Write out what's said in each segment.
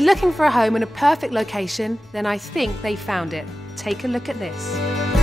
you're looking for a home in a perfect location, then I think they found it. Take a look at this.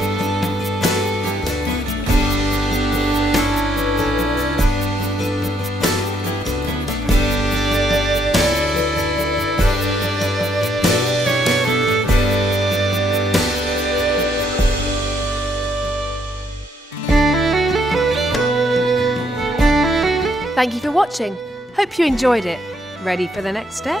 Thank you for watching. Hope you enjoyed it. Ready for the next step?